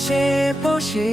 বসে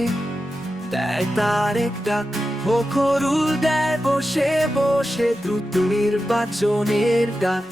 দেয় তার একটা মুখরুল দেয় বসে বসে দ্রুত নির্বাচনের ডাক।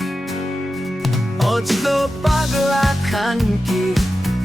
অজল পাগলা খানকি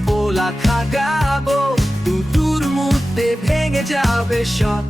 পোলা খাগাবো দুদুর মধ্যে ভেঙে যাবে সব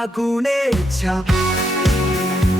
আগুনের ছাপ।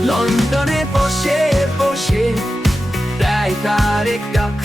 লন্ডনে বসে বসে তাই তার এক ডাক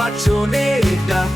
নির্বাচনের ডাক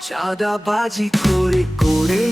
চাঁদাবাজি করে করে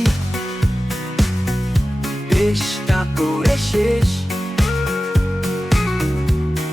দেশটা করে শেষ।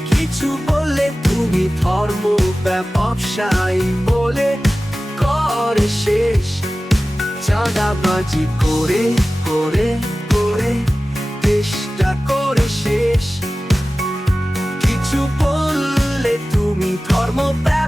কিছু বললে তুমি ধর্ম ব্যবসায়ী বলে করে শেষ। চাঁদাবাজি করে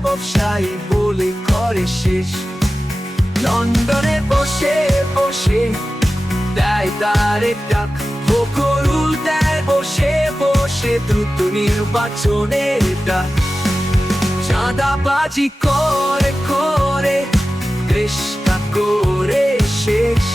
ব্যবসায়ী বলে করে শেষ। লন্ডনে বসে বসে দেয় তার ডাক বকরুল দেয়, বসে বসে দ্রুত নির্বাচনের ডাক চাঁদাবাজি করে করে দেশটা করে শেষ।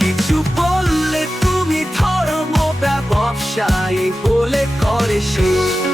কিছু বললে তুমি ধর্ম ব্যবসায়ী বলে করে শেষ।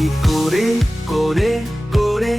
চাঁদাবাজি করে করে করে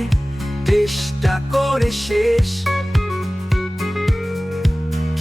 দেশটা করে শেষ।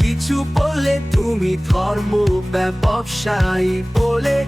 কিছু বলে তুমি ধর্ম ব্যবসায়ী বলে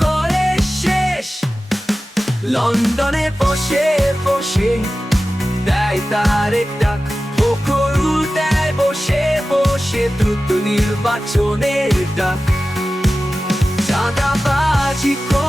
করে শেষ। লন্ডনে বসে বসে, দেয় তার এক ডাক বকরুল দেয় বসে বসে দ্রুত নির্বাচনের ডাক। চাঁদাবাজি করে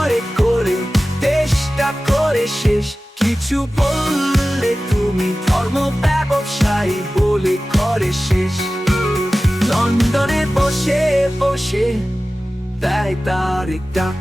বসে দেয় তার এক ডাক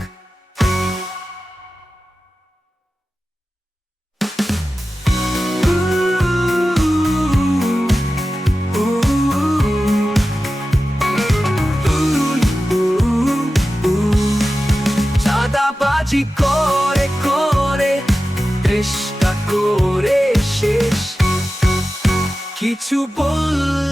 চাঁদাবাজি করে করে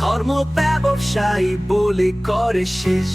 ধর্ম ব্যবসায়ী বলে করে শেষ।